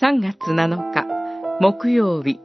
3月7日木曜日。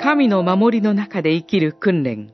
神の守りの中で生きる訓練。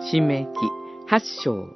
新明記8章。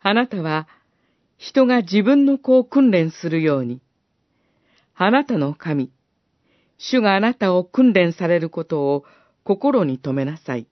あなたは人が自分の子を訓練するように。あなたの神。主があなたを訓練されることを心に留めなさい。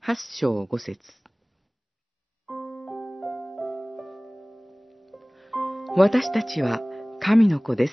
八章五節。私たちは神の子です。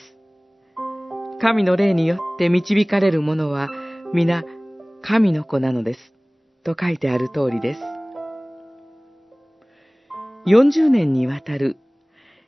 神の霊によって導かれる者は皆神の子なのです。と書いてある通りです。40年にわたる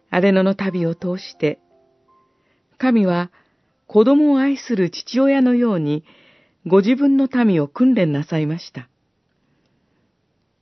アレノの旅を通して、神は子供を愛する父親のようにご自分の民を訓練なさいました。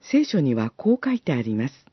聖書にはこう書いてあります。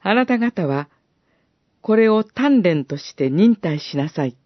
あなた方は、これを鍛錬として忍耐しなさい。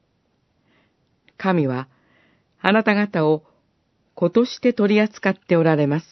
神は、あなた方を子として取り扱っておられます。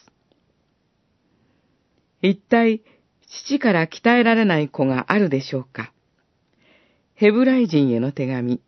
一体、父から鍛えられない子があるでしょうかヘブライ人への手紙、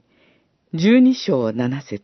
十二章七節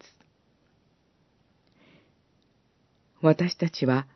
私たちは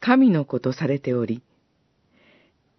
神の子とされており、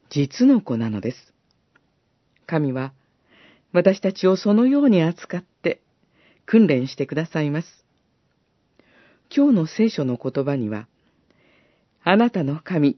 実の子なのです。神は私たちをそのように扱って訓練してくださいます。今日の聖書の言葉には、あなたの神、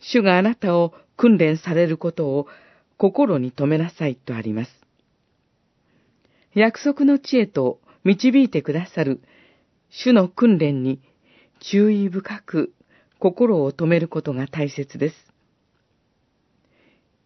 主があなたを訓練されることを心に留めなさいとあります。約束の知恵と導いてくださる主の訓練に注意深く心を止めることが大切です。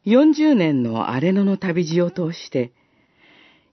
40年の荒れ野の旅路を通して、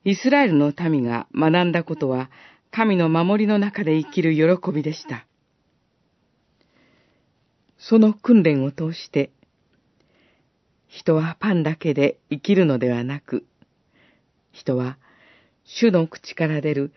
イスラエルの民が学んだことは神の守りの中で生きる喜びでした。その訓練を通して、人はパンだけで生きるのではなく、人は主の口から出る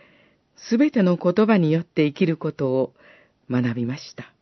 すべての言葉によって生きることを学びました。